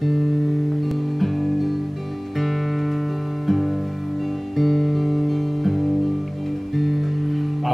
I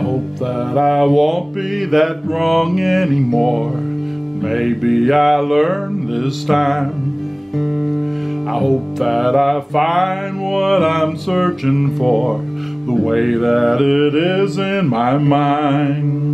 hope that I won't be that wrong anymore. Maybe I learn this time. I hope that I find what I'm searching for the way that it is in my mind.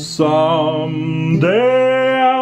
Someday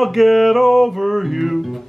I'll get over you.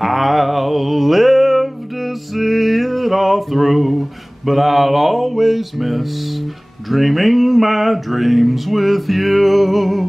I'll live to see it all through, but I'll always miss dreaming my dreams with you.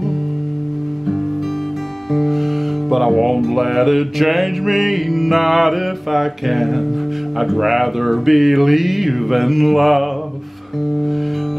But I won't let it change me, not if I can. I'd rather believe in love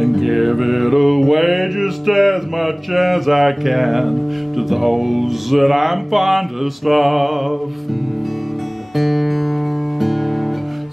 and give it away just as much as I can to those that I'm fondest of.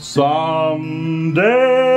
Someday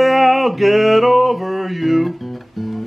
I'll get over you.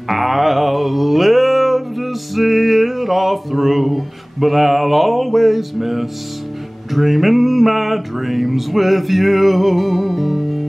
I'll live to see it all through, but I'll always miss dreaming my dreams with you.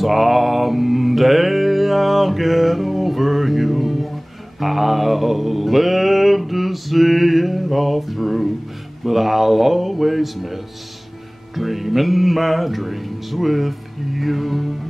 Someday I'll get over you. I'll live to see it all through, but I'll always miss dreaming my dreams with you.